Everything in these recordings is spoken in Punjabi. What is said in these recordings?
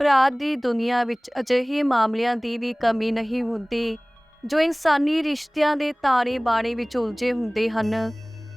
ਅਪਰਾਧ ਦੀ ਦੁਨੀਆ ਵਿੱਚ ਅਜਿਹੇ ਮਾਮਲਿਆਂ ਦੀ ਵੀ ਕਮੀ ਨਹੀਂ ਹੁੰਦੀ, ਜੋ ਇਨਸਾਨੀ ਰਿਸ਼ਤਿਆਂ ਦੇ ਤਾਰੇ ਬਾਣੇ ਵਿੱਚ ਉਲਝੇ ਹੁੰਦੇ ਹਨ।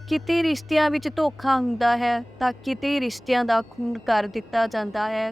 ਕਿਤੇ ਰਿਸ਼ਤਿਆਂ ਵਿੱਚ ਧੋਖਾ ਹੁੰਦਾ ਹੈ, ਤਾਂ ਕਿਤੇ ਰਿਸ਼ਤਿਆਂ ਦਾ ਖੂਨ ਕਰ ਦਿੱਤਾ ਜਾਂਦਾ ਹੈ।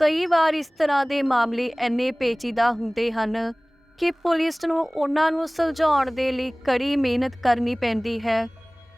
ਕਈ ਵਾਰ ਇਸ ਤਰ੍ਹਾਂ ਦੇ ਮਾਮਲੇ ਇੰਨੇ ਪੇਚੀਦਾ ਹੁੰਦੇ ਹਨ ਕਿ ਪੁਲਿਸ ਨੂੰ ਉਹਨਾਂ ਨੂੰ ਸੁਲਝਾਉਣ ਦੇ ਲਈ ਕੜੀ ਮਿਹਨਤ ਕਰਨੀ ਪੈਂਦੀ ਹੈ।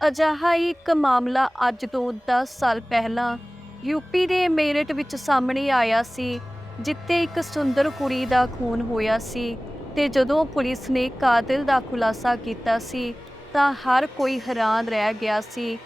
ਅਜਿਹਾ ਹੀ ਇੱਕ ਮਾਮਲਾ ਅੱਜ ਤੋਂ 10 ਸਾਲ ਪਹਿਲਾਂ ਯੂਪੀ ਦੇ ਮੇਰਠ ਵਿੱਚ ਸਾਹਮਣੇ ਆਇਆ ਸੀ, ਜਿੱਥੇ ਇੱਕ ਸੁੰਦਰ ਕੁੜੀ ਦਾ ਖੂਨ ਹੋਇਆ ਸੀ ਤੇ ਜਦੋਂ ਪੁਲਿਸ ਨੇ ਕਾਤਿਲ ਦਾ ਖੁਲਾਸਾ ਕੀਤਾ ਸੀ, ਤਾਂ ਹਰ ਕੋਈ ਹੈਰਾਨ ਰਹਿ ਗਿਆ ਸੀ।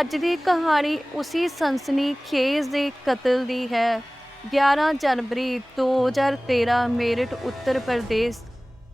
ਅੱਜ ਦੀ ਕਹਾਣੀ ਉਸੇ ਸਨਸਨੀ ਖੇਜ਼ ਦੇ ਕਤਲ ਦੀ ਹੈ। 11 ਜਨਵਰੀ 2013 ਮੇਰਠ, ਉੱਤਰ ਪ੍ਰਦੇਸ਼।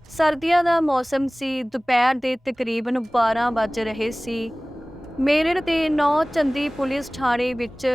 ਸਰਦੀਆਂ ਦਾ ਮੌਸਮ ਸੀ, ਦੁਪਹਿਰ ਦੇ ਤਕਰੀਬਨ 12 ਵੱਜ ਰਹੇ ਸੀ। ਮੇਰਠ ਦੇ ਨੌ ਚੰਦੀ ਪੁਲਿਸ ਥਾਣੇ ਵਿੱਚ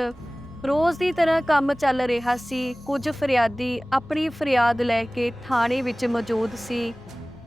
ਰੋਜ਼ ਦੀ ਤਰ੍ਹਾਂ ਕੰਮ ਚੱਲ ਰਿਹਾ ਸੀ। ਕੁਝ ਫਰਿਆਦੀ ਆਪਣੀ ਫਰਿਆਦ ਲੈ ਕੇ ਥਾਣੇ ਵਿੱਚ ਮੌਜੂਦ ਸੀ।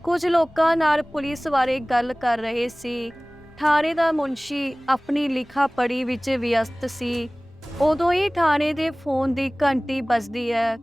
ਕੁਝ ਲੋਕਾਂ ਨਾਲ ਪੁਲਿਸ ਬਾਰੇ ਗੱਲ ਕਰ ਰਹੇ ਸੀ। ਥਾਣੇ ਦਾ ਮੁਨਸ਼ੀ ਆਪਣੀ ਲਿਖਾ ਪੜੀ ਵਿੱਚ ਵਿਅਸਤ ਸੀ। ਉਦੋਂ ਹੀ ਥਾਣੇ ਦੇ ਫੋਨ ਦੀ ਘੰਟੀ ਵੱਜਦੀ ਹੈ।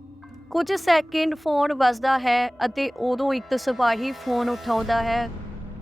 ਕੁਝ ਸੈਕਿੰਡ ਫੋਨ ਵੱਜਦਾ ਹੈ ਅਤੇ ਉਦੋਂ ਇੱਕ ਸਿਪਾਹੀ ਫੋਨ ਉਠਾਉਂਦਾ ਹੈ।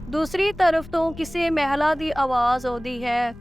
ਦੂਸਰੀ ਤਰਫ ਤੋਂ ਕਿਸੇ ਮਹਿਲਾ ਦੀ ਆਵਾਜ਼ ਆਉਂਦੀ ਹੈ।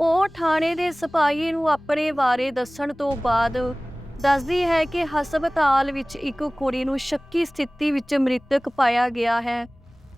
ਉਹ ਥਾਣੇ ਦੇ ਸਿਪਾਹੀ ਨੂੰ ਆਪਣੇ ਬਾਰੇ ਦੱਸਣ ਤੋਂ ਬਾਅਦ ਦੱਸਦੀ ਹੈ ਕਿ ਹਸਪਤਾਲ ਵਿੱਚ ਇੱਕ ਕੁੜੀ ਨੂੰ ਸ਼ੱਕੀ ਸਥਿਤੀ ਵਿੱਚ ਮ੍ਰਿਤਕ ਪਾਇਆ ਗਿਆ ਹੈ।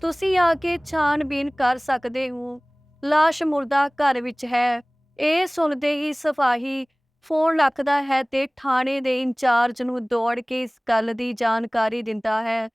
ਤੁਸੀਂ ਆ ਕੇ ਛਾਣਬੀਨ ਕਰ ਸਕਦੇ ਹੋ। ਲਾਸ਼ ਮੁਰਦਾ ਘਰ ਵਿੱਚ ਹੈ। ਇਹ ਸੁਣਦੇ ਹੀ ਸਿਪਾਹੀ ਫੋਨ ਰੱਖਦਾ ਹੈ ਤੇ ਥਾਣੇ ਦੇ ਇੰਚਾਰਜ ਨੂੰ ਦੌੜ ਕੇ ਇਸ ਗੱਲ ਦੀ ਜਾਣਕਾਰੀ ਦਿੰਦਾ ਹੈ।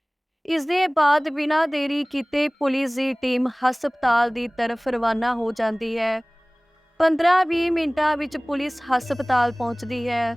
ਇਸ ਦੇ ਬਾਅਦ ਬਿਨਾਂ ਦੇਰੀ ਕੀਤੇ ਪੁਲਿਸ ਦੀ ਟੀਮ ਹਸਪਤਾਲ ਦੀ ਤਰਫ ਰਵਾਨਾ ਹੋ ਜਾਂਦੀ ਹੈ। 15-20 ਮਿੰਟਾਂ ਵਿੱਚ ਪੁਲਿਸ ਹਸਪਤਾਲ ਪਹੁੰਚਦੀ ਹੈ।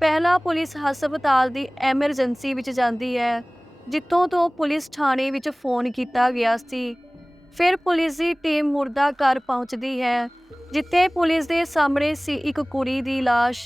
ਪਹਿਲਾਂ ਪੁਲਿਸ ਹਸਪਤਾਲ ਦੀ ਐਮਰਜੈਂਸੀ ਵਿੱਚ ਜਾਂਦੀ ਹੈ, ਜਿੱਥੋਂ ਤੋਂ ਪੁਲਿਸ ਥਾਣੇ ਵਿੱਚ ਫੋਨ ਕੀਤਾ ਗਿਆ ਸੀ। ਫਿਰ ਪੁਲਿਸ ਦੀ ਟੀਮ ਮੁਰਦਾ ਘਰ ਪਹੁੰਚਦੀ ਹੈ, ਜਿੱਥੇ ਪੁਲਿਸ ਦੇ ਸਾਹਮਣੇ ਸੀ ਇੱਕ ਕੁੜੀ ਦੀ ਲਾਸ਼,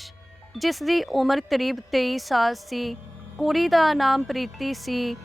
ਜਿਸ ਦੀ ਉਮਰ ਕਰੀਬ 23 ਸਾਲ ਸੀ। ਕੁੜੀ ਦਾ ਨਾਮ ਪ੍ਰੀਤੀ ਸੀ।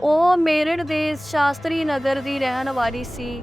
ਉਹ ਮੇਰਠ ਦੇ ਸ਼ਾਸਤਰੀ ਨਗਰ ਦੀ ਰਹਿਣ ਵਾਲੀ ਸੀ।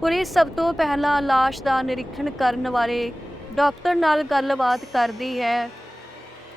ਪੁਲਿਸ ਸਭ ਤੋਂ ਪਹਿਲਾਂ ਲਾਸ਼ ਦਾ ਨਿਰੀਖਣ ਕਰਨ ਵਾਲੇ ਡਾਕਟਰ ਨਾਲ ਗੱਲਬਾਤ ਕਰਦੀ ਹੈ।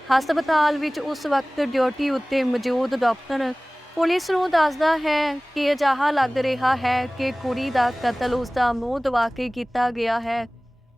ਹਸਪਤਾਲ ਵਿੱਚ ਉਸ ਵਕਤ ਡਿਊਟੀ ਉੱਤੇ ਮੌਜੂਦ ਡਾਕਟਰ ਪੁਲਿਸ ਨੂੰ ਦੱਸਦਾ ਹੈ ਕਿ ਅਜਿਹਾ ਲੱਗ ਰਿਹਾ ਹੈ ਕਿ ਕੁੜੀ ਦਾ ਕਤਲ ਉਸ ਦਾ ਮੂੰਹ ਦਵਾ ਕੇ ਕੀਤਾ ਗਿਆ ਹੈ।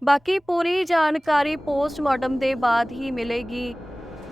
ਬਾਕੀ ਪੂਰੀ ਜਾਣਕਾਰੀ ਪੋਸਟਮਾਰਟਮ ਦੇ ਬਾਅਦ ਹੀ ਮਿਲੇਗੀ।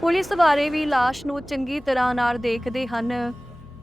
ਪੁਲਿਸ ਬਾਰੇ ਵੀ ਲਾਸ਼ ਨੂੰ ਚੰਗੀ ਤਰ੍ਹਾਂ ਨਾਲ ਦੇਖਦੇ ਹਨ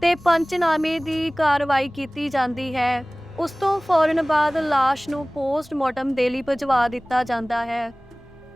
ਤੇ ਪੰਚਨਾਮੇ ਦੀ ਕਾਰਵਾਈ ਕੀਤੀ ਜਾਂਦੀ ਹੈ। ਉਸ ਤੋਂ ਫੌਰਨ ਬਾਅਦ ਲਾਸ਼ ਨੂੰ ਪੋਸਟਮਾਰਟਮ ਦੇ ਲਈ ਭਜਵਾ ਦਿੱਤਾ ਜਾਂਦਾ ਹੈ।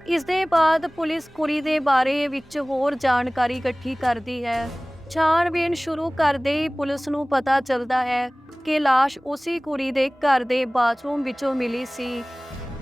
ਇਸ ਦੇ ਬਾਅਦ ਪੁਲਿਸ ਕੁੜੀ ਦੇ ਬਾਰੇ ਵਿੱਚ ਹੋਰ ਜਾਣਕਾਰੀ ਇਕੱਠੀ ਕਰਦੀ ਹੈ। ਛਾਣਬੀਣ ਸ਼ੁਰੂ ਕਰਦੇ ਹੀ ਪੁਲਿਸ ਨੂੰ ਪਤਾ ਚੱਲਦਾ ਹੈ ਕਿ ਲਾਸ਼ ਉਸੇ ਕੁੜੀ ਦੇ ਘਰ ਦੇ ਬਾਥਰੂਮ ਵਿੱਚੋਂ ਮਿਲੀ ਸੀ।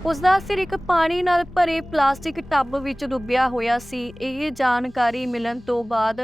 ਉਸ ਦਾ ਸਿਰ ਇੱਕ ਪਾਣੀ ਨਾਲ ਭਰੇ ਪਲਾਸਟਿਕ ਟੱਬ ਵਿੱਚ ਡੁੱਬਿਆ ਹੋਇਆ ਸੀ। ਇਹ ਜਾਣਕਾਰੀ ਮਿਲਣ ਤੋਂ ਬਾਅਦ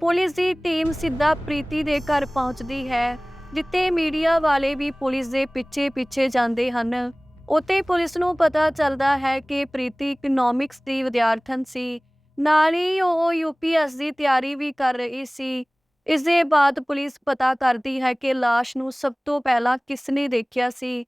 ਪੁਲਿਸ ਦੀ ਟੀਮ ਸਿੱਧਾ ਪ੍ਰੀਤੀ ਦੇ ਘਰ ਪਹੁੰਚਦੀ ਹੈ। ਜਿੱਥੇ ਮੀਡੀਆ ਵਾਲੇ ਵੀ ਪੁਲਿਸ ਦੇ ਪਿੱਛੇ ਪਿੱਛੇ ਜਾਂਦੇ ਹਨ। ਉੱਥੇ ਪੁਲਿਸ ਨੂੰ ਪਤਾ ਚੱਲਦਾ ਹੈ ਕਿ ਪ੍ਰੀਤੀ ਇਕਨੋਮਿਕਸ ਦੀ ਵਿਦਿਆਰਥਣ ਸੀ। ਨਾਲ ਹੀ ਉਹ ਯੂਪੀਐਸ ਦੀ ਤਿਆਰੀ ਵੀ ਕਰ ਰਹੀ ਸੀ। ਇਸ ਦੇ ਬਾਅਦ ਪੁਲਿਸ ਪਤਾ ਕਰਦੀ ਹੈ ਕਿ ਲਾਸ਼ ਨੂੰ ਸਭ ਤੋਂ ਪਹਿਲਾਂ ਕਿਸਨੇ ਦੇਖਿਆ ਸੀ।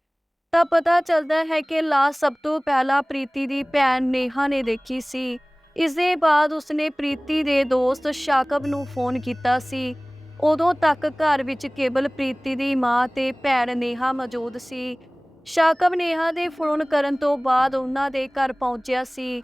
ਤਾਂ ਪਤਾ ਚੱਲਦਾ ਹੈ ਕਿ ਲਾਸ਼ ਸਭ ਤੋਂ ਪਹਿਲਾਂ ਪ੍ਰੀਤੀ ਦੀ ਭੈਣ ਨੇਹਾ ਨੇ ਦੇਖੀ ਸੀ। ਇਸ ਦੇ ਬਾਅਦ ਉਸਨੇ ਪ੍ਰੀਤੀ ਦੇ ਦੋਸਤ ਸ਼ਾਕਬ ਨੂੰ ਫੋਨ ਕੀਤਾ ਸੀ। ਉਦੋਂ ਤੱਕ ਘਰ ਵਿੱਚ ਕੇਵਲ ਪ੍ਰੀਤੀ ਦੀ ਮਾਂ ਤੇ ਭੈਣ ਨੇਹਾ ਮੌਜੂਦ ਸੀ। ਸ਼ਾਕਬ ਨੇਹਾ ਦੇ ਫੋਨ ਕਰਨ ਤੋਂ ਬਾਅਦ ਉਹਨਾਂ ਦੇ ਘਰ ਪਹੁੰਚਿਆ ਸੀ।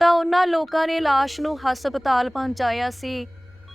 ਤਾਂ ਉਹਨਾਂ ਲੋਕਾਂ ਨੇ ਲਾਸ਼ ਨੂੰ ਹਸਪਤਾਲ ਪਹੁੰਚਾਇਆ ਸੀ।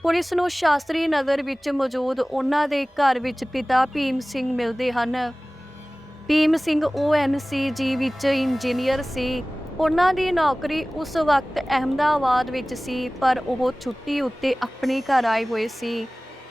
ਪੁਲਿਸ ਨੂੰ ਸ਼ਾਸਤਰੀ ਨਗਰ ਵਿੱਚ ਮੌਜੂਦ ਉਹਨਾਂ ਦੇ ਘਰ ਵਿੱਚ ਪਿਤਾ ਭੀਮ ਸਿੰਘ ਮਿਲਦੇ ਹਨ। ਭੀਮ ਸਿੰਘ ਓਐਨਸੀਜੀ ਵਿੱਚ ਇੰਜੀਨੀਅਰ ਸੀ। ਉਹਨਾਂ ਦੀ ਨੌਕਰੀ ਉਸ ਵਕਤ ਅਹਿਮਦਾਬਾਦ ਵਿੱਚ ਸੀ, ਪਰ ਉਹ ਛੁੱਟੀ ਉੱਤੇ ਆਪਣੇ ਘਰ ਆਏ ਹੋਏ ਸੀ।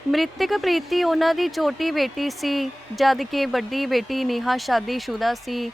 ਮ੍ਰਿਤਕ ਪ੍ਰੀਤੀ ਉਹਨਾਂ ਦੀ ਛੋਟੀ ਬੇਟੀ ਸੀ, ਜਦ ਕਿ ਵੱਡੀ ਬੇਟੀ ਨੇਹਾ ਸ਼ਾਦੀशुदा ਸੀ।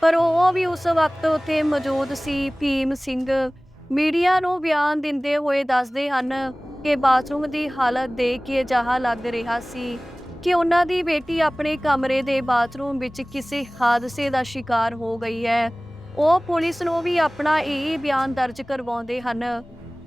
ਪਰ ਉਹ ਵੀ ਉਸ ਵਕਤ ਉੱਥੇ ਮੌਜੂਦ ਸੀ, ਭੀਮ ਸਿੰਘ। ਮੀਡੀਆ ਨੂੰ ਬਿਆਨ ਦਿੰਦੇ ਹੋਏ ਦੱਸਦੇ ਹਨ ਕਿ ਬਾਥਰੂਮ ਦੀ ਹਾਲਤ ਦੇਖ ਕੇ ਅਜਿਹਾ ਲੱਗ ਰਿਹਾ ਸੀ ਕਿ ਉਹਨਾਂ ਦੀ ਬੇਟੀ ਆਪਣੇ ਕਮਰੇ ਦੇ ਬਾਥਰੂਮ ਵਿੱਚ ਕਿਸੇ ਹਾਦਸੇ ਦਾ ਸ਼ਿਕਾਰ ਹੋ ਗਈ ਹੈ। ਉਹ ਪੁਲਿਸ ਨੂੰ ਵੀ ਆਪਣਾ ਇਹ ਬਿਆਨ ਦਰਜ ਕਰਵਾਉਂਦੇ ਹਨ।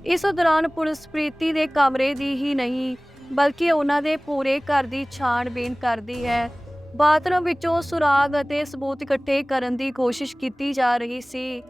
ਇਸ ਦੌਰਾਨ ਪੁਲਿਸ ਪ੍ਰੀਤੀ ਦੇ ਕਮਰੇ ਦੀ ਹੀ ਨਹੀਂ ਬਲਕਿ ਉਹਨਾਂ ਦੇ ਪੂਰੇ ਘਰ ਦੀ ਛਾਣਬੀਣ ਕਰਦੀ ਹੈ। ਬਾਥਰੂਮ ਵਿੱਚੋਂ ਸੁਰਾਗ ਅਤੇ ਸਬੂਤ ਇਕੱਠੇ ਕਰਨ ਦੀ ਕੋਸ਼ਿਸ਼ ਕੀਤੀ ਜਾ ਰਹੀ ਸੀ।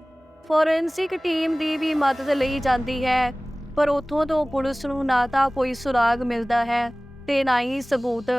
ਫੋਰੈਂਸਿਕ ਟੀਮ ਦੀ ਵੀ ਮਦਦ ਲਈ ਜਾਂਦੀ ਹੈ, ਪਰ ਉੱਥੋਂ ਤੋਂ ਪੁਲਿਸ ਨੂੰ ਨਾ ਤਾਂ ਕੋਈ ਸੁਰਾਗ ਮਿਲਦਾ ਹੈ ਤੇ ਨਾ ਹੀ ਸਬੂਤ।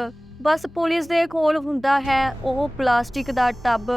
ਬਸ ਪੁਲਿਸ ਦੇ ਕੋਲ ਹੁੰਦਾ ਹੈ ਉਹ ਪਲਾਸਟਿਕ ਦਾ ਟੱਬ,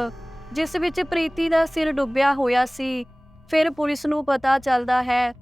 ਜਿਸ ਵਿੱਚ ਪ੍ਰੀਤੀ ਦਾ ਸਿਰ ਡੁੱਬਿਆ ਹੋਇਆ ਸੀ। ਫਿਰ ਪੁਲਿਸ ਨੂੰ ਪਤਾ ਚੱਲਦਾ ਹੈ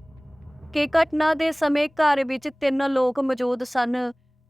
ਕਿ ਘਟਨਾ ਦੇ ਸਮੇਂ ਘਰ ਵਿੱਚ ਤਿੰਨ ਲੋਕ ਮੌਜੂਦ ਸਨ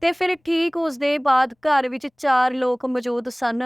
ਤੇ ਫਿਰ ਠੀਕ ਉਸ ਦੇ ਬਾਅਦ ਘਰ ਵਿੱਚ ਚਾਰ ਲੋਕ ਮੌਜੂਦ ਸਨ।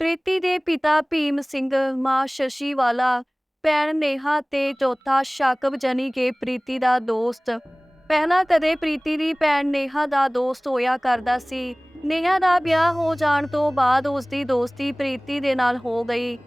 ਪ੍ਰੀਤੀ ਦੇ ਪਿਤਾ ਭੀਮ ਸਿੰਘ, ਮਾਂ ਸ਼ਸ਼ੀ ਵਾਲਾ, ਭੈਣ ਨੇਹਾ ਤੇ ਚੌਥਾ ਸ਼ਾਕਬ ਜਾਨੀ ਕਿ ਪ੍ਰੀਤੀ ਦਾ ਦੋਸਤ। ਪਹਿਲਾਂ ਕਦੇ ਪ੍ਰੀਤੀ ਦੀ ਭੈਣ ਨੇਹਾ ਦਾ ਦੋਸਤ ਹੋਇਆ ਕਰਦਾ ਸੀ। ਨੇਹਾ ਦਾ ਵਿਆਹ ਹੋ ਜਾਣ ਤੋਂ ਬਾਅਦ ਉਸ ਦੀ ਦੋਸਤੀ ਪ੍ਰੀਤੀ ਦੇ ਨਾਲ ਹੋ ਗਈ।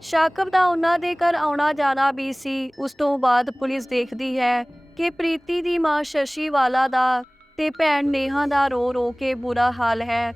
ਸ਼ਾਕਬ ਦਾ ਉਹਨਾਂ ਦੇ ਘਰ ਆਉਣਾ ਜਾਣਾ ਵੀ ਸੀ। ਉਸ ਤੋਂ ਬਾਅਦ ਪੁਲਿਸ ਦੇਖਦੀ ਹੈ ਕਿ ਪ੍ਰੀਤੀ ਦੀ ਮਾਂ ਸ਼ਸ਼ੀ ਵਾਲਾ ਦਾ ਤੇ ਭੈਣ ਨੇਹਾ ਦਾ ਰੋ ਰੋ ਕੇ ਬੁਰਾ ਹਾਲ ਹੈ।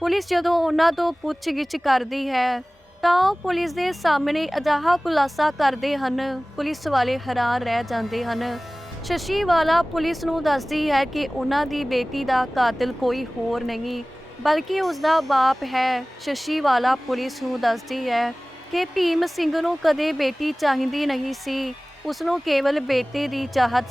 ਪੁਲਿਸ ਜਦੋਂ ਉਹਨਾਂ ਤੋਂ ਪੁੱਛਗਿੱਛ ਕਰਦੀ ਹੈ, ਤਾਂ ਉਹ ਪੁਲਿਸ ਦੇ ਸਾਹਮਣੇ ਅਜਿਹਾ ਖੁਲਾਸਾ ਕਰਦੇ ਹਨ। ਪੁਲਿਸ ਵਾਲੇ ਹੈਰਾਨ ਰਹਿ ਜਾਂਦੇ ਹਨ। ਸ਼ਸ਼ੀ ਵਾਲਾ ਪੁਲਿਸ ਨੂੰ ਦੱਸਦੀ ਹੈ ਕਿ ਉਹਨਾਂ ਦੀ ਬੇਟੀ ਦਾ ਕਾਤਲ ਕੋਈ ਹੋਰ ਨਹੀਂ, ਬਲਕਿ ਉਸ ਦਾ ਬਾਪ ਹੈ। ਸ਼ਸ਼ੀ ਵਾਲਾ ਪੁਲਿਸ ਨੂੰ ਦੱਸਦੀ ਹੈ ਕਿ ਭੀਮ ਸਿੰਘ ਨੂੰ ਕਦੇ ਬੇਟੀ ਚਾਹੀਦੀ ਨਹੀਂ ਸੀ। ਉਸ ਨੂੰ ਕੇਵਲ ਬੇਟੇ ਦੀ ਚਾਹਤ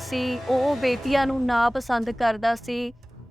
ਸੀ, ਉਹ ਬੇਟੀਆਂ ਨੂੰ ਨਾ ਪਸੰਦ ਕਰਦਾ ਸੀ।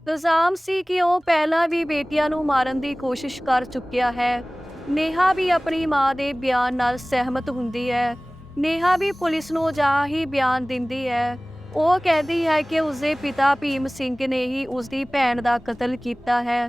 ਇਲਜ਼ਾਮ ਸੀ ਕਿ ਉਹ ਪਹਿਲਾਂ ਵੀ ਬੇਟੀਆਂ ਨੂੰ ਮਾਰਨ ਦੀ ਕੋਸ਼ਿਸ਼ ਕਰ ਚੁੱਕਿਆ ਹੈ। ਨੇਹਾ ਵੀ ਆਪਣੀ ਮਾਂ ਦੇ ਬਿਆਨ ਨਾਲ ਸਹਿਮਤ ਹੁੰਦੀ ਹੈ। ਨੇਹਾ ਵੀ ਪੁਲਿਸ ਨੂੰ ਜਾ ਹੀ ਬਿਆਨ ਦਿੰਦੀ ਹੈ। ਉਹ ਕਹਿੰਦੀ ਹੈ ਕਿ ਉਸਦੇ ਪਿਤਾ ਭੀਮ ਸਿੰਘ ਨੇ ਹੀ ਉਸਦੀ ਭੈਣ ਦਾ ਕਤਲ ਕੀਤਾ ਹੈ।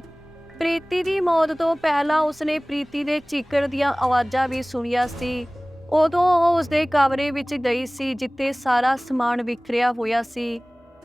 ਪ੍ਰੀਤੀ ਦੀ ਮੌਤ ਤੋਂ ਪਹਿਲਾਂ ਉਸਨੇ ਪ੍ਰੀਤੀ ਦੇ ਚੀਕਣ ਦੀਆਂ ਆਵਾਜ਼ਾਂ ਵੀ ਸੁਣੀਆਂ ਸੀ। ਉਦੋਂ ਉਹ ਉਸਦੇ ਕਮਰੇ ਵਿੱਚ ਗਈ ਸੀ, ਜਿੱਥੇ ਸਾਰਾ ਸਮਾਨ ਵਿਖਰਿਆ ਹੋਇਆ ਸੀ।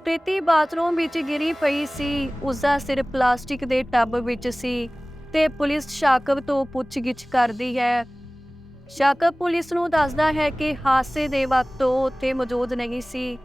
ਪ੍ਰੀਤੀ ਬਾਥਰੂਮ ਵਿੱਚ ਗਿਰੀ ਪਈ ਸੀ। ਉਸਦਾ ਸਿਰ ਪਲਾਸਟਿਕ ਦੇ ਟੱਬ ਵਿੱਚ ਸੀ ਤੇ ਪੁਲਿਸ ਸ਼ਾਕਬ ਤੋਂ ਪੁੱਛਗਿੱਛ ਕਰਦੀ ਹੈ। ਸ਼ਾਕਬ ਪੁਲਿਸ ਨੂੰ ਦੱਸਦਾ ਹੈ ਕਿ ਹਾਦਸੇ ਦੇ ਵਕਤ ਉਹ ਉੱਥੇ ਮੌਜੂਦ ਨਹੀਂ ਸੀ।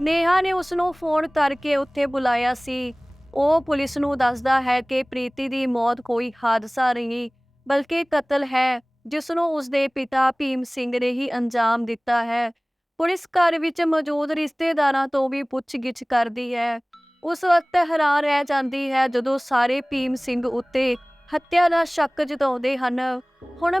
ਨੇਹਾ ਨੇ ਉਸ ਨੂੰ ਫੋਨ ਕਰਕੇ ਉੱਥੇ ਬੁਲਾਇਆ ਸੀ। ਉਹ ਪੁਲਿਸ ਨੂੰ ਦੱਸਦਾ ਹੈ ਕਿ ਪ੍ਰੀਤੀ ਦੀ ਮੌਤ ਕੋਈ ਹਾਦਸਾ ਨਹੀਂ, ਬਲਕਿ ਕਤਲ ਹੈ। ਜਿਸ ਨੂੰ ਉਸ ਦੇ ਪਿਤਾ ਭੀਮ ਸਿੰਘ ਨੇ ਹੀ ਅੰਜਾਮ ਦਿੱਤਾ ਹੈ। ਪੁਲਿਸ ਘਰ ਵਿੱਚ ਮੌਜੂਦ ਰਿਸ਼ਤੇਦਾਰਾਂ ਤੋਂ ਵੀ ਪੁੱਛਗਿੱਛ ਕਰਦੀ ਹੈ। ਉਸ ਵਕਤ ਹੈਰਾਨ ਰਹਿ ਜਾਂਦੀ ਹੈ ਜਦੋਂ ਸਾਰੇ ਭੀਮ ਸਿੰਘ ਉੱਤੇ ਹੱਤਿਆ ਦਾ ਸ਼ੱਕ ਜਤਾਉਂਦੇ ਹਨ। ਹੁਣ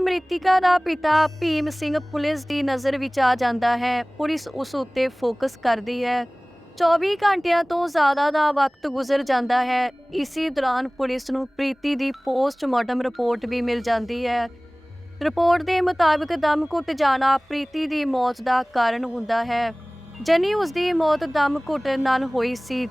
ਮ੍ਰਿਤਿਕਾ ਦਾ ਪਿਤਾ ਭੀਮ ਸਿੰਘ ਪੁਲਿਸ ਦੀ ਨਜ਼ਰ ਵਿੱਚ ਆ ਜਾਂਦਾ ਹੈ। ਪੁਲਿਸ ਉਸ ਉੱਤੇ ਫੋਕਸ ਕਰਦੀ ਹੈ। 24 ਘੰਟਿਆਂ ਤੋਂ ਜ਼ਿਆਦਾ ਦਾ ਵਕਤ ਗੁਜ਼ਰ ਜਾਂਦਾ ਹੈ। ਇਸੇ ਦੌਰਾਨ ਪੁਲਿਸ ਨੂੰ ਪ੍ਰੀਤੀ ਦੀ ਪੋਸਟਮਾਰਟਮ ਰਿਪੋਰਟ ਵੀ ਮਿਲ ਜਾਂਦੀ ਹੈ। ਰਿਪੋਰਟ ਦੇ ਮੁਤਾਬਕ ਦਮ ਘੁੱਟ ਜਾਣਾ ਪ੍ਰੀਤੀ ਦੀ ਮੌਤ ਦਾ ਕਾਰਨ ਹੁੰਦਾ ਹੈ। ਜਨੀ ਉਸ ਦੀ ਮੌਤ ਦਮ ਘੁੱਟਣ ਨਾਲ ਹੋਈ ਸੀ।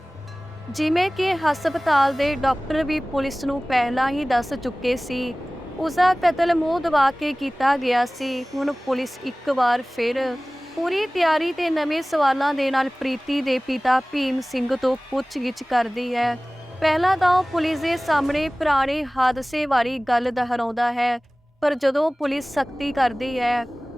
ਜਿਵੇਂ ਕਿ ਹਸਪਤਾਲ ਦੇ ਡਾਕਟਰ ਵੀ ਪੁਲਿਸ ਨੂੰ ਪਹਿਲਾਂ ਹੀ ਦੱਸ ਚੁੱਕੇ ਸੀ। ਉਸਦਾ ਕਤਲ ਮੂੰਹ ਦਬਾ ਕੇ ਕੀਤਾ ਗਿਆ ਸੀ। ਹੁਣ ਪੁਲਿਸ ਇੱਕ ਵਾਰ ਫਿਰ ਪੂਰੀ ਤਿਆਰੀ ਤੇ ਨਵੇਂ ਸਵਾਲਾਂ ਦੇ ਨਾਲ ਪ੍ਰੀਤੀ ਦੇ ਪਿਤਾ ਭੀਮ ਸਿੰਘ ਤੋਂ ਪੁੱਛਗਿੱਛ ਕਰਦੀ ਹੈ। ਪਹਿਲਾਂ ਤਾਂ ਉਹ ਪੁਲਿਸ ਦੇ ਸਾਹਮਣੇ ਪੁਰਾਣੇ ਹਾਦਸੇ ਬਾਰੇ ਗੱਲ ਦੁਹਰਾਉਂਦਾ ਹੈ। ਪਰ ਜਦੋਂ ਪੁਲਿਸ ਸਖਤੀ ਕਰਦੀ ਹੈ,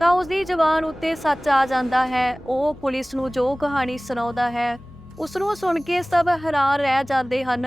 ਤਾਂ ਉਸ ਦੀ ਜ਼ੁਬਾਨ ਉੱਤੇ ਸੱਚ ਆ ਜਾਂਦਾ ਹੈ। ਉਹ ਪੁਲਿਸ ਨੂੰ ਜੋ ਕਹਾਣੀ ਸੁਣਾਉਂਦਾ ਹੈ ਉਸ ਨੂੰ ਸੁਣ ਕੇ ਸਭ ਹੈਰਾਨ ਰਹਿ ਜਾਂਦੇ ਹਨ।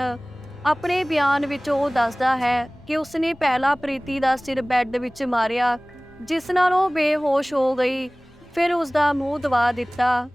ਆਪਣੇ ਬਿਆਨ ਵਿੱਚ ਉਹ ਦੱਸਦਾ ਹੈ ਕਿ ਉਸਨੇ ਪਹਿਲਾ ਪ੍ਰੀਤੀ ਦਾ ਸਿਰ ਬੈੱਡ ਵਿੱਚ ਮਾਰਿਆ, ਜਿਸ ਨਾਲ ਉਹ ਬੇਹੋਸ਼ ਹੋ ਗਈ। ਫਿਰ ਉਸ ਦਾ ਮੂੰਹ ਦਵਾ ਦਿੱਤਾ।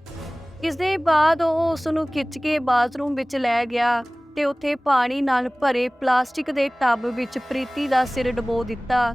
ਇਸ ਦੇ ਬਾਅਦ ਉਹ ਉਸ ਨੂੰ ਖਿੱਚ ਕੇ ਬਾਥਰੂਮ ਵਿੱਚ ਲੈ ਗਿਆ ਤੇ ਉੱਥੇ ਪਾਣੀ ਨਾਲ ਭਰੇ ਪਲਾਸਟਿਕ ਦੇ ਟੱਬ ਵਿੱਚ ਪ੍ਰੀਤੀ ਦਾ ਸਿਰ ਡਬੋ ਦਿੱਤਾ।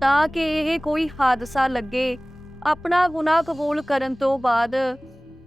ਤਾਂ ਕਿ ਇਹ ਕੋਈ ਹਾਦਸਾ ਲੱਗੇ। ਆਪਣਾ ਗੁਨਾਹ ਕਬੂਲ ਕਰਨ ਤੋਂ ਬਾਅਦ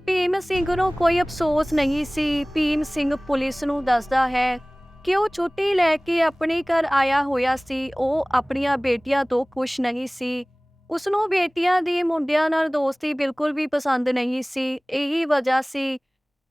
ਭੀਮ ਸਿੰਘ ਨੂੰ ਕੋਈ ਅਫਸੋਸ ਨਹੀਂ ਸੀ। ਭੀਮ ਸਿੰਘ ਪੁਲਿਸ ਨੂੰ ਦੱਸਦਾ ਹੈ ਕਿ ਉਹ ਛੁੱਟੀ ਲੈ ਕੇ ਆਪਣੇ ਘਰ ਆਇਆ ਹੋਇਆ ਸੀ। ਉਹ ਆਪਣੀਆਂ ਬੇਟੀਆਂ ਤੋਂ ਖੁਸ਼ ਨਹੀਂ ਸੀ। ਉਸ ਨੂੰ ਬੇਟੀਆਂ ਦੀ ਮੁੰਡਿਆਂ ਨਾਲ ਦੋਸਤੀ ਬਿਲਕੁਲ ਵੀ ਪਸੰਦ ਨਹੀਂ ਸੀ। ਇਹੀ ਵਜ੍ਹਾ ਸੀ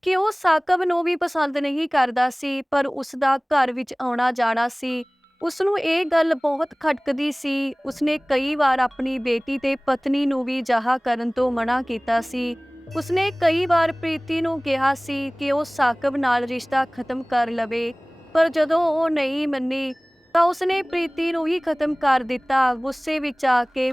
ਕਿ ਉਹ ਸਾਕਬ ਨੂੰ ਵੀ ਪਸੰਦ ਨਹੀਂ ਕਰਦਾ ਸੀ, ਪਰ ਉਸ ਦਾ ਘਰ ਵਿੱਚ ਆਉਣਾ ਜਾਣਾ ਸੀ। ਉਸ ਨੂੰ ਇਹ ਗੱਲ ਬਹੁਤ ਖਟਕਦੀ ਸੀ। ਉਸਨੇ ਕਈ ਵਾਰ ਆਪਣੀ ਬੇਟੀ ਤੇ ਪਤਨੀ ਨੂੰ ਵੀ ਜਹਾ ਕਰਨ ਤੋਂ ਮਨਾ ਕੀਤਾ ਸੀ। ਉਸਨੇ ਕਈ ਵਾਰ ਪ੍ਰੀਤੀ ਨੂੰ ਕਿਹਾ ਸੀ ਕਿ ਉਹ ਸਾਕਬ ਨਾਲ ਰਿਸ਼ਤਾ ਖਤਮ ਕਰ ਲਵੇ, ਪਰ ਜਦੋਂ ਉਹ ਨਹੀਂ ਮੰਨੀ, ਤਾਂ ਉਸਨੇ ਪ੍ਰੀਤੀ ਨੂੰ ਹੀ ਖਤਮ ਕਰ ਦਿੱਤਾ। ਗੁੱਸੇ ਵਿੱਚ ਆ ਕੇ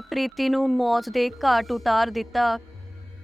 ਪ੍ਰੀਤੀ ਨੂੰ ਮੌਤ ਦੇ ਘਾਟ ਉਤਾਰ ਦਿੱਤਾ।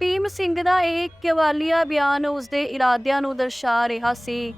ਭੀਮ ਸਿੰਘ ਦਾ ਇਹ ਕਵਾਲੀਆ ਬਿਆਨ ਉਸਦੇ ਇਰਾਦਿਆਂ ਨੂੰ ਦਰਸਾ ਰਿਹਾ ਸੀ।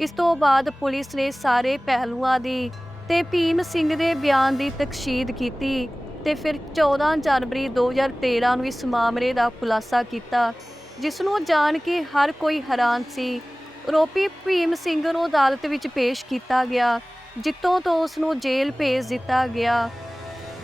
ਇਸ ਤੋਂ ਬਾਅਦ ਪੁਲਿਸ ਨੇ ਸਾਰੇ ਪਹਿਲੂਆਂ ਦੀ ਤੇ ਭੀਮ ਸਿੰਘ ਦੇ ਬਿਆਨ ਦੀ ਤਕਸ਼ੀਦ ਕੀਤੀ ਤੇ ਫਿਰ 14 ਜਨਵਰੀ 2013 ਨੂੰ ਇਸ ਮਾਮਲੇ ਦਾ ਖੁਲਾਸਾ ਕੀਤਾ, ਜਿਸ ਨੂੰ ਜਾਣ ਕੇ ਹਰ ਕੋਈ ਹੈਰਾਨ ਸੀ। ਆਰੋਪੀ ਭੀਮ ਸਿੰਘ ਨੂੰ ਅਦਾਲਤ ਵਿੱਚ ਪੇਸ਼ ਕੀਤਾ ਗਿਆ ਜਿੱਤੋਂ ਤੋਂ ਉਸ ਨੂੰ ਜੇਲ੍ਹ ਭੇਜ ਦਿੱਤਾ ਗਿਆ।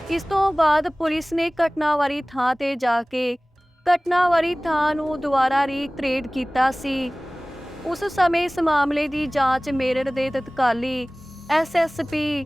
ਇਸ ਤੋਂ ਬਾਅਦ ਪੁਲਿਸ ਨੇ ਘਟਨਾਵਾਰੀ ਥਾਂ ਤੇ ਜਾ ਕੇ ਘਟਨਾਵਾਰੀ ਥਾਂ ਨੂੰ ਦੁਬਾਰਾ ਰੀਕ੍ਰੀਏਟ ਕੀਤਾ ਸੀ। ਉਸ ਸਮੇਂ ਇਸ ਮਾਮਲੇ ਦੀ ਜਾਂਚ ਮੇਰਠ ਦੇ ਤਤਕਾਲੀ SSP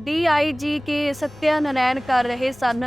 DIG K Satya Narain ਕਰ ਰਹੇ ਸਨ।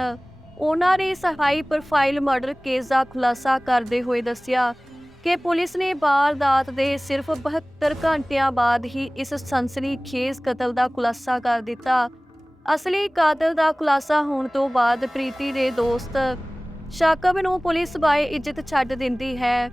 ਉਹਨਾਂ ਨੇ ਸਹਾਈ ਪ੍ਰੋਫਾਈਲ ਮਰਡਰ ਕੇਸ ਦਾ ਖੁਲਾਸਾ ਕਰਦੇ ਹੋਏ ਦੱਸਿਆ ਕਿ ਪੁਲਿਸ ਨੇ ਵਾਰਦਾਤ ਦੇ ਸਿਰਫ 72 ਘੰਟਿਆਂ ਬਾਅਦ ਹੀ ਇਸ ਸਨਸਨੀਖੇਜ਼ ਕਤਲ ਦਾ ਖੁਲਾਸਾ ਕਰ ਦਿੱਤਾ। ਅਸਲੀ ਕਾਤਲ ਦਾ ਖੁਲਾਸਾ ਹੋਣ ਤੋਂ ਬਾਅਦ ਪ੍ਰੀਤੀ ਦੇ ਦੋਸਤ ਸ਼ਾਕਬ ਨੂੰ ਪੁਲਿਸ ਬਾਏ ਇੱਜ਼ਤ ਛੱਡ ਦਿੰਦੀ ਹੈ।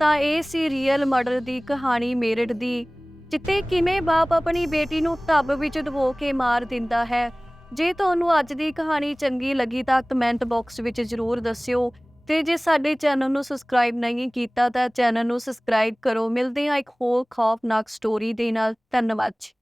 ਤਾਂ ਇਹ ਸੀ ਰੀਅਲ ਮਰਡਰ ਦੀ ਕਹਾਣੀ ਮੇਰਠ ਦੀ। ਜਿੱਤੇ ਕਿਵੇਂ ਬਾਪ ਆਪਣੀ ਬੇਟੀ ਨੂੰ ਟੱਬ ਵਿੱਚ ਡੁਬੋ ਕੇ ਮਾਰ ਦਿੰਦਾ ਹੈ? ਜੇ ਤੁਹਾਨੂੰ ਅੱਜ ਦੀ ਕਹਾਣੀ ਚੰਗੀ ਲੱਗੀ ਤਾਂ ਕਮੈਂਟ ਬਾਕਸ ਵਿੱਚ ਜ਼ਰੂਰ ਦੱਸਿਓ। ਤੇ ਜੇ ਸਾਡੇ ਚੈਨਲ ਨੂੰ ਸਬਸਕ੍ਰਾਈਬ ਨਹੀਂ ਕੀਤਾ ਤਾਂ ਚੈਨਲ ਨੂੰ ਸਬਸਕ੍ਰਾਈਬ ਕਰੋ। ਮਿਲਦੇ ਹਾਂ ਇੱਕ ਹੋਰ ਖੌਫਨਾਕ ਸਟੋਰੀ ਦੇ ਨਾਲ। ਧੰਨਵਾਦ ਜੀ।